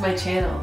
to my channel.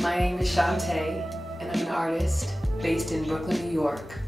My name is Chante and I'm an artist based in Brooklyn, New York.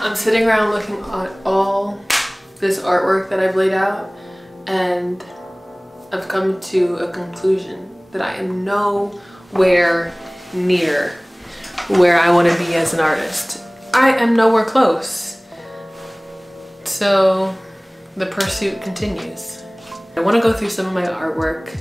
I'm sitting around looking at all this artwork that I've laid out and I've come to a conclusion that I am nowhere near where I want to be as an artist. I am nowhere close. So the pursuit continues. I want to go through some of my artwork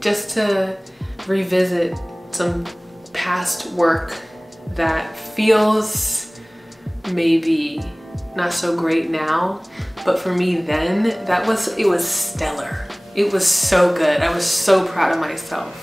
just to revisit some past work that feels maybe not so great now, but for me then, that was, it was stellar. It was so good. I was so proud of myself.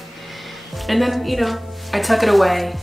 And then, you know, I tuck it away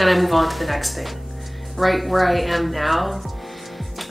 and I move on to the next thing. Right where I am now,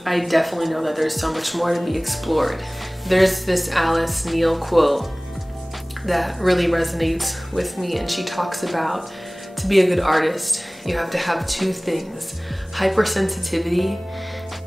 I definitely know that there's so much more to be explored. There's this Alice Neel quote that really resonates with me and she talks about to be a good artist, you have to have two things, hypersensitivity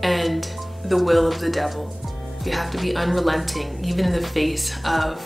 and the will of the devil. You have to be unrelenting, even in the face of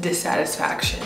dissatisfaction.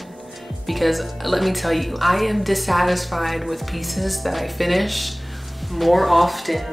Because let me tell you, I am dissatisfied with pieces that I finish more often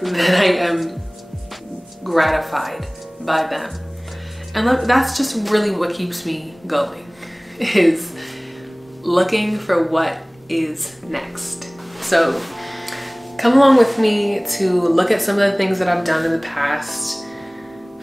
than I am gratified by them. And that's just really what keeps me going, is looking for what is next. So come along with me to look at some of the things that I've done in the past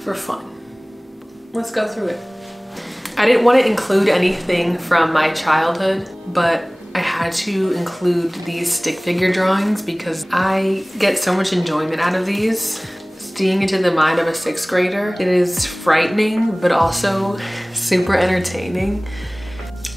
for fun. Let's go through it. I didn't want to include anything from my childhood, but I had to include these stick figure drawings because I get so much enjoyment out of these. Seeing into the mind of a sixth grader, it is frightening, but also super entertaining.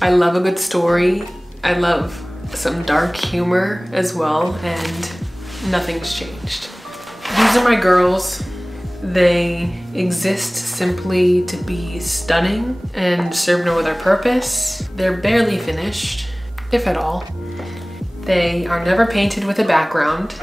I love a good story. I love some dark humor as well, and nothing's changed. These are my girls. They exist simply to be stunning and serve no other purpose. They're barely finished, if at all. They are never painted with a background.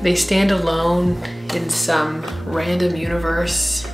They stand alone in some random universe,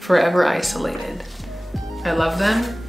forever isolated. I love them,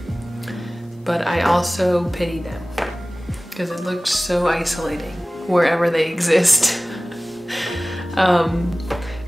but I also pity them because it looks so isolating wherever they exist. um,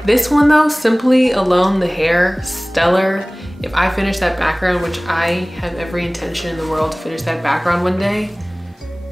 this one though, simply alone the hair, stellar. If I finish that background, which I have every intention in the world to finish that background one day,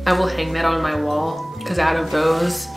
I will hang that on my wall because out of those,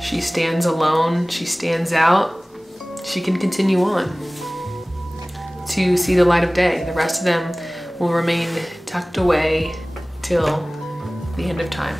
she stands alone, she stands out, she can continue on to see the light of day. The rest of them will remain tucked away till the end of time.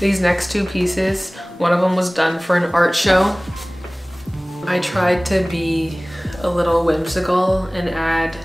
These next two pieces, one of them was done for an art show. I tried to be a little whimsical and add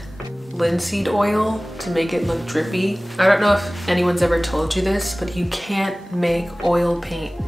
linseed oil to make it look drippy. I don't know if anyone's ever told you this, but you can't make oil paint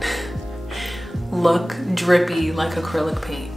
look drippy like acrylic paint.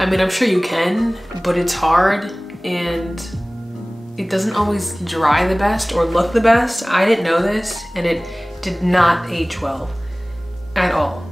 I mean, I'm sure you can, but it's hard and it doesn't always dry the best or look the best. I didn't know this and it did not age well at all.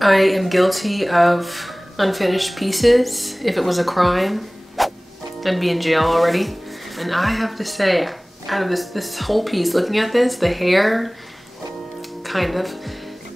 I am guilty of unfinished pieces. If it was a crime, I'd be in jail already. And I have to say, out of this, this whole piece, looking at this, the hair, kind of,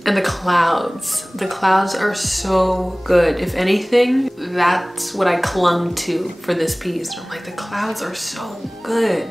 and the clouds. The clouds are so good. If anything, that's what I clung to for this piece. I'm like, the clouds are so good.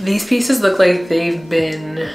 These pieces look like they've been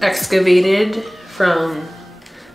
excavated from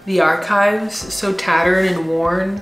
the archives, so tattered and worn,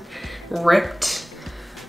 ripped.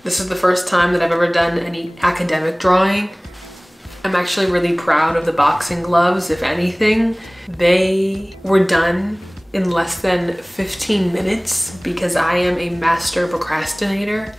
This is the first time that I've ever done any academic drawing. I'm actually really proud of the boxing gloves, if anything. They were done in less than 15 minutes because I am a master procrastinator.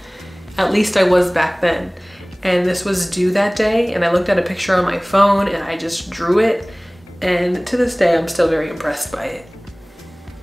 At least I was back then. And this was due that day and I looked at a picture on my phone and I just drew it and to this day, I'm still very impressed by it.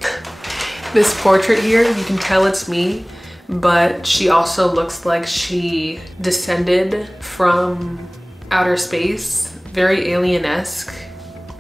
this portrait here, you can tell it's me, but she also looks like she descended from outer space, very alien-esque.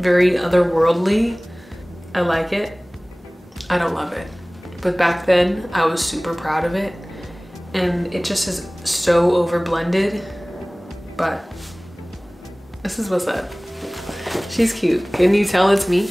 very otherworldly. I like it. I don't love it. But back then, I was super proud of it. And it just is so over blended. But this is what's up. She's cute. Can you tell it's me?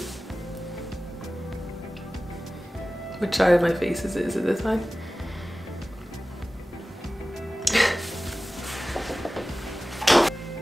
Which side of my face is it? Is it this side?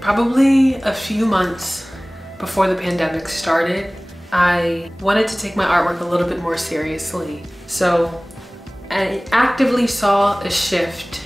Probably a few months before the pandemic started, I wanted to take my artwork a little bit more seriously. So I actively saw a shift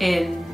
in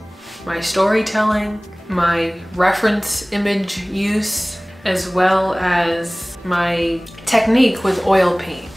my storytelling, my reference image use, as well as my technique with oil paint.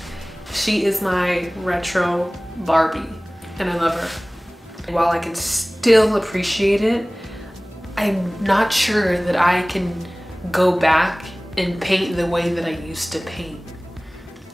She is my retro Barbie and I love her. While I can still appreciate it, I'm not sure that I can go back and paint the way that I used to paint.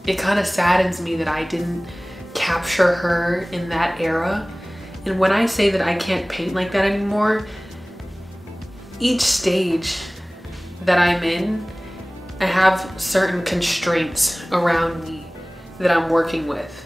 It kind of saddens me that I didn't capture her in that era. And when I say that I can't paint like that anymore, each stage that I'm in, I have certain constraints around me that I'm working with.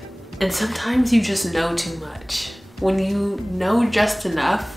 And sometimes you just know too much. When you know just enough,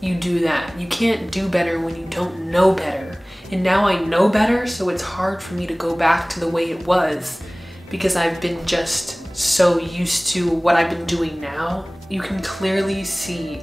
you do that. You can't do better when you don't know better. And now I know better, so it's hard for me to go back to the way it was because I've been just so used to what I've been doing now. You can clearly see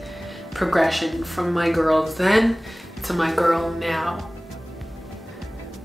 progression from my girl then to my girl now.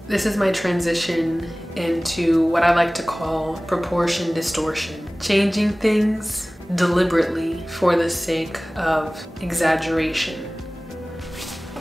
This is my transition into what I like to call proportion distortion. Changing things deliberately for the sake of exaggeration.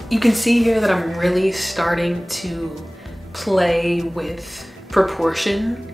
You can see here that I'm really starting to play with proportion.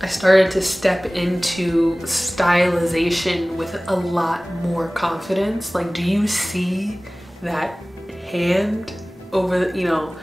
I started to step into stylization with a lot more confidence. Like, do you see that hand over, you know,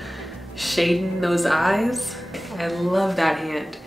shading those eyes? I love that hand.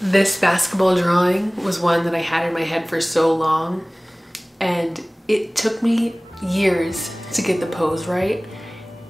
This basketball drawing was one that I had in my head for so long and it took me years to get the pose right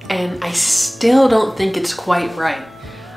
and I still don't think it's quite right.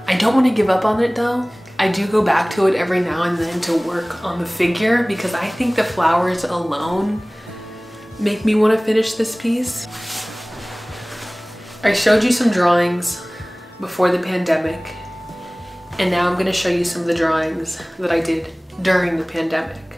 I don't want to give up on it though. I do go back to it every now and then to work on the figure because I think the flowers alone make me want to finish this piece. I showed you some drawings before the pandemic and now I'm gonna show you some of the drawings that I did during the pandemic.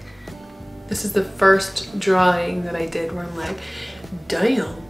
This is the first drawing that I did where I'm like, damn,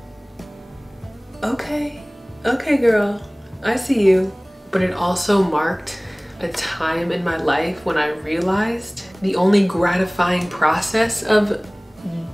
okay, okay girl, I see you. But it also marked a time in my life when I realized the only gratifying process of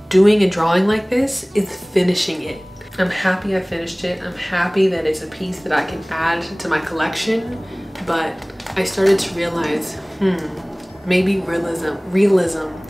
doing a drawing like this is finishing it. I'm happy I finished it. I'm happy that it's a piece that I can add to my collection, but I started to realize, hmm, maybe realism, realism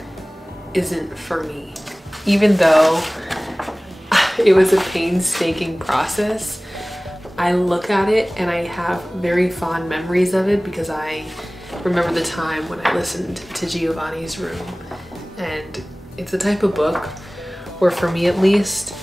isn't for me. Even though it was a painstaking process, I look at it and I have very fond memories of it because I remember the time when I listened to Giovanni's Room. And it's a type of book where for me at least,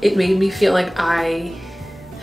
it made me feel like I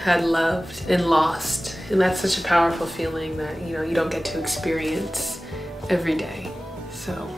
had loved and lost and that's such a powerful feeling that, you know, you don't get to experience every day. So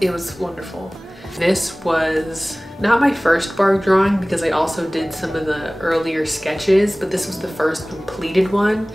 it was wonderful. This was not my first bark drawing because I also did some of the earlier sketches, but this was the first completed one.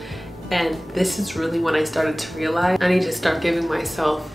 And this is really when I started to realize I need to start giving myself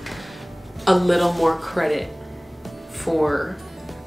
a little more credit for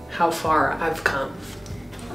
how far I've come.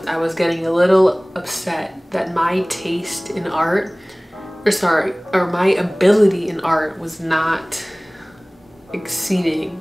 I was getting a little upset that my taste in art, or sorry, or my ability in art was not exceeding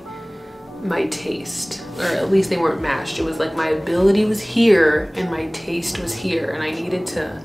my taste, or at least they weren't matched. It was like my ability was here and my taste was here, and I needed to,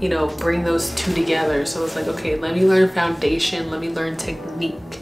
you know, bring those two together. So it's like, okay, let me learn foundation, let me learn technique.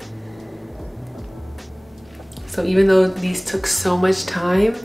So even though these took so much time,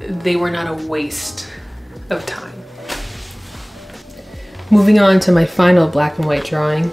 they were not a waste of time. Moving on to my final black and white drawing.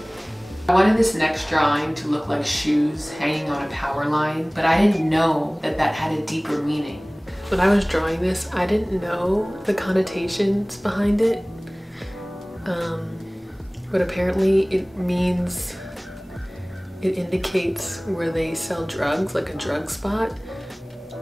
I wanted this next drawing to look like shoes hanging on a power line, but I didn't know that that had a deeper meaning. When I was drawing this, I didn't know the connotations behind it. Um, but apparently it means it indicates where they sell drugs, like a drug spot.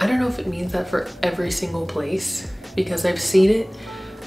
I don't know if it means that for every single place because I've seen it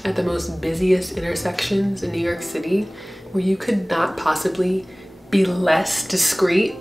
at the most busiest intersections in New York City where you could not possibly be less discreet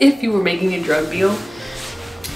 if you were making a drug deal.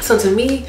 So to me,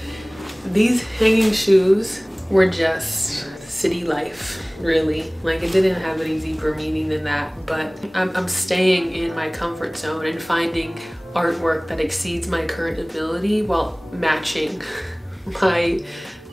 these hanging shoes were just city life really like it didn't have any deeper meaning than that but I'm, I'm staying in my comfort zone and finding artwork that exceeds my current ability while matching my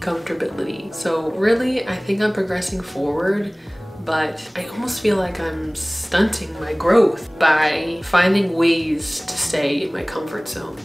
comfortability so really I think I'm progressing forward but I almost feel like I'm stunting my growth by finding ways to stay in my comfort zone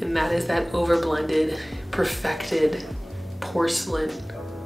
and that is that overblended perfected porcelain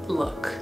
look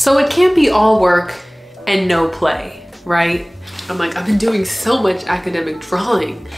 so it can't be all work and no play, right? I'm like, I've been doing so much academic drawing.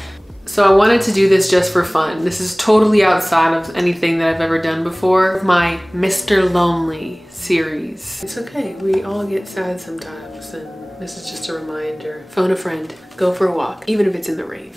So I wanted to do this just for fun. This is totally outside of anything that I've ever done before. My Mr. Lonely series. It's okay, we all get sad sometimes and this is just a reminder. Phone a friend, go for a walk, even if it's in the rain.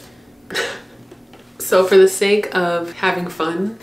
so for the sake of having fun,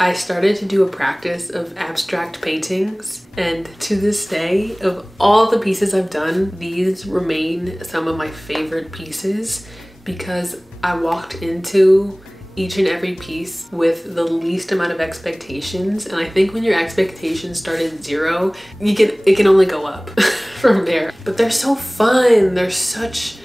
I started to do a practice of abstract paintings and to this day of all the pieces I've done these remain some of my favorite pieces because I walked into each and every piece with the least amount of expectations. And I think when your expectations start at zero you can it can only go up from there. But they're so fun. They're such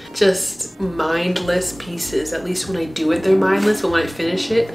just mindless pieces. At least when I do it they're mindless but when I finish it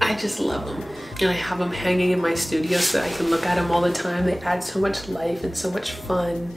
I just love them and I have them hanging in my studio so I can look at them all the time. They add so much life and so much fun.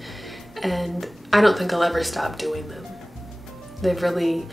And I don't think I'll ever stop doing them. They've really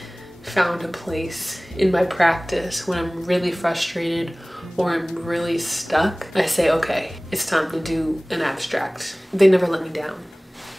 found a place in my practice when I'm really frustrated or I'm really stuck. I say, okay, it's time to do an abstract. They never let me down.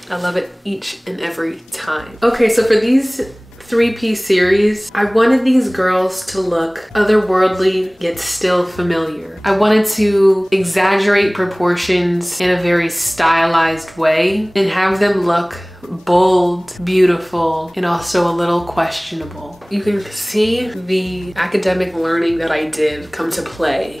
I love it each and every time. Okay, so for these three-piece series, I wanted these girls to look otherworldly yet still familiar. I wanted to exaggerate proportions in a very stylized way and have them look bold, beautiful, and also a little questionable. You can see the academic learning that I did come to play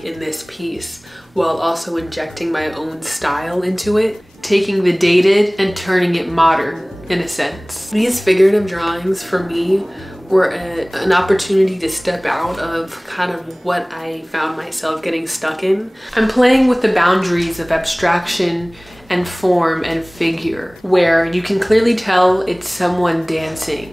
in this piece while also injecting my own style into it, taking the dated and turning it modern in a sense. These figurative drawings for me were a, an opportunity to step out of kind of what I found myself getting stuck in. I'm playing with the boundaries of abstraction and form and figure where you can clearly tell it's someone dancing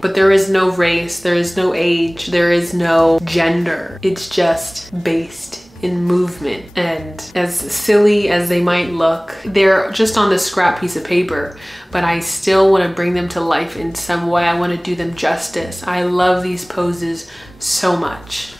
but there is no race there is no age there is no gender it's just based in movement. And as silly as they might look, they're just on this scrap piece of paper, but I still want to bring them to life in some way. I want to do them justice. I love these poses so much.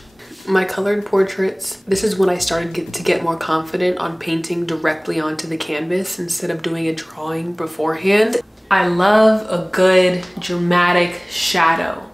My colored portraits, this is when I started get, to get more confident on painting directly onto the canvas instead of doing a drawing beforehand. I love a good dramatic shadow.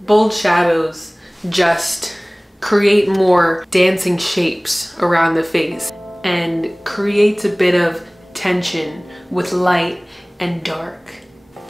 Bold shadows just create more dancing shapes around the face and creates a bit of tension with light and dark.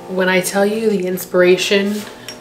When I tell you the inspiration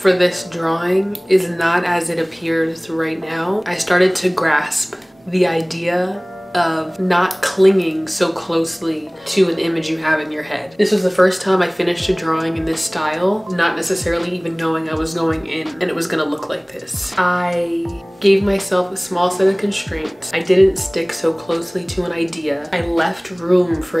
for this drawing is not as it appears right now, I started to grasp the idea of not clinging so closely to an image you have in your head. This was the first time I finished a drawing in this style, not necessarily even knowing I was going in and it was gonna look like this. I gave myself a small set of constraints. I didn't stick so closely to an idea. I left room for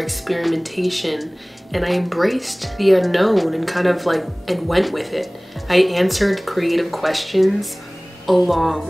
experimentation and I embraced the unknown and kind of like, and went with it. I answered creative questions along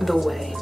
the way.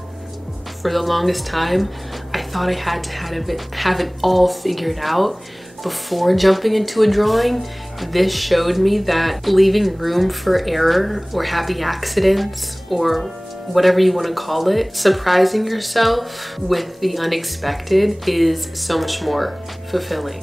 For the longest time, I thought I had to have it, have it all figured out before jumping into a drawing. This showed me that leaving room for error or happy accidents or whatever you want to call it, surprising yourself with the unexpected is so much more fulfilling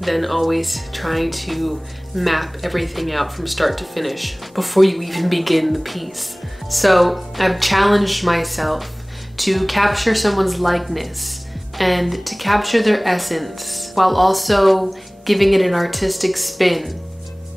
than always trying to map everything out from start to finish before you even begin the piece. So I've challenged myself to capture someone's likeness and to capture their essence while also giving it an artistic spin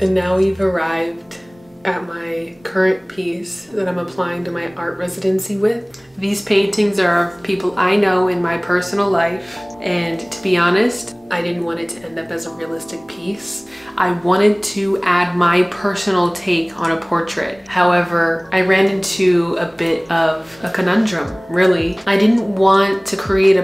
And now we've arrived at my current piece that I'm applying to my art residency with. These paintings are of people I know in my personal life and to be honest, I didn't want it to end up as a realistic piece. I wanted to add my personal take on a portrait. However, I ran into a bit of a conundrum, really. I didn't want to create a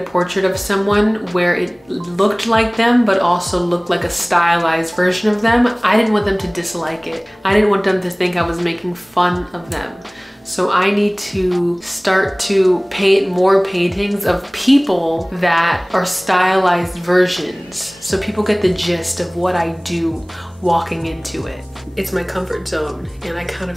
portrait of someone where it looked like them, but also looked like a stylized version of them. I didn't want them to dislike it. I didn't want them to think I was making fun of them. So I need to start to paint more paintings of people that are stylized versions. So people get the gist of what I do walking into it. It's my comfort zone and I kind of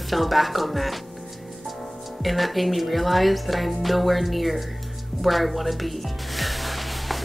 fell back on that. And that made me realize that I'm nowhere near where I want to be.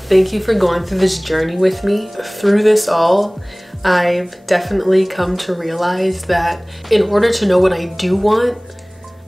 Thank you for going through this journey with me. Through this all, I've definitely come to realize that in order to know what I do want,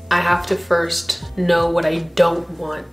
I have to first know what I don't want.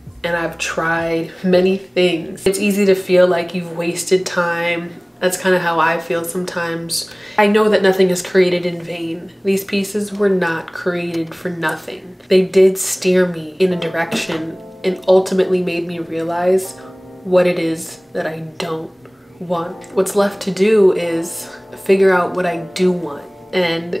And I've tried many things. It's easy to feel like you've wasted time. That's kind of how I feel sometimes. I know that nothing is created in vain. These pieces were not created for nothing. They did steer me in a direction and ultimately made me realize what it is that I don't want. What's left to do is figure out what I do want and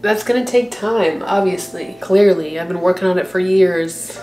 that's gonna take time, obviously. Clearly, I've been working on it for years.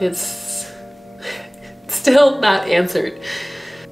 It's still not answered,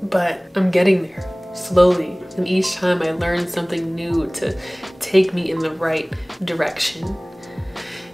but I'm getting there slowly. And each time I learn something new to take me in the right direction.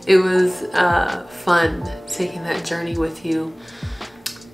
It was uh, fun taking that journey with you.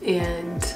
And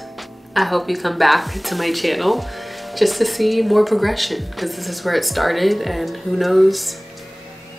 I hope you come back to my channel just to see more progression because this is where it started and who knows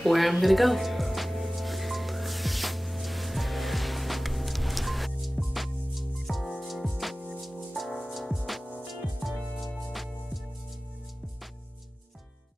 where I'm gonna go.